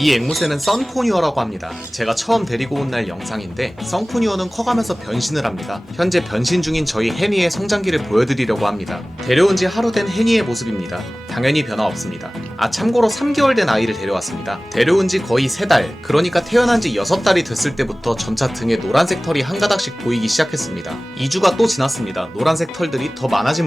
이 앵무새는 썬코니어라고 합니다. 제가 처음 데리고 온 날 영상인데 썬코니어는 커가면서 변신을 합니다. 현재 변신 중인 저희 해니의 성장기를 보여드리려고 합니다. 데려온 지 하루 된 해니의 모습입니다. 당연히 변화 없습니다. 아 참고로 3개월 된 아이를 데려왔습니다. 데려온 지 거의 3달, 그러니까 태어난 지 6달이 됐을 때부터 점차 등에 노란색 털이 한 가닥씩 보이기 시작했습니다. 2주가 또 지났습니다. 노란색 털들이 더 많아진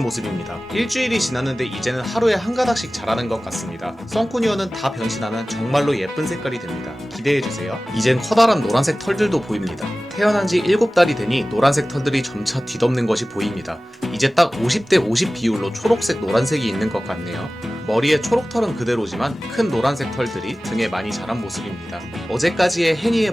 모습입니다. 일주일이 지났는데 이제는 하루에 한 가닥씩 자라는 것 같습니다. 썬코니어는 다 변신하면 정말로 예쁜 색깔이 됩니다. 기대해주세요. 이젠 커다란 노란색 털들도 보입니다. 태어난 지 7달이 되니 노란색 털들이 점차 뒤덮는 것이 보입니다. 이제 딱 50대 50 비율로 초록색 노란색이 있는 것 같네요. 머리에 초록 털은 그대로지만 큰 노란색 털들이 등에 많이 자란 모습입니다. 어제까지의 해니의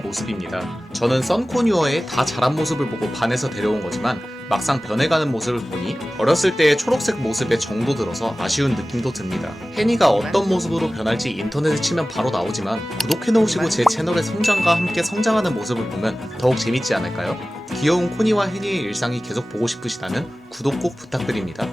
모습입니다. 저는 썬코니어의 다 자란 모습을 보고 반해서 데려온 거지만 막상 변해가는 모습을 보니 어렸을 때의 초록색 모습에 정도 들어서 아쉬운 느낌도 듭니다. 해니가 어떤 모습으로 변할지 인터넷에 치면 바로 나오지만 구독해놓으시고 제 채널의 성장과 함께 성장하는 모습을 보면 더욱 재밌지 않을까요? 귀여운 코니와 해니의 일상이 계속 보고 싶으시다면 구독 꼭 부탁드립니다.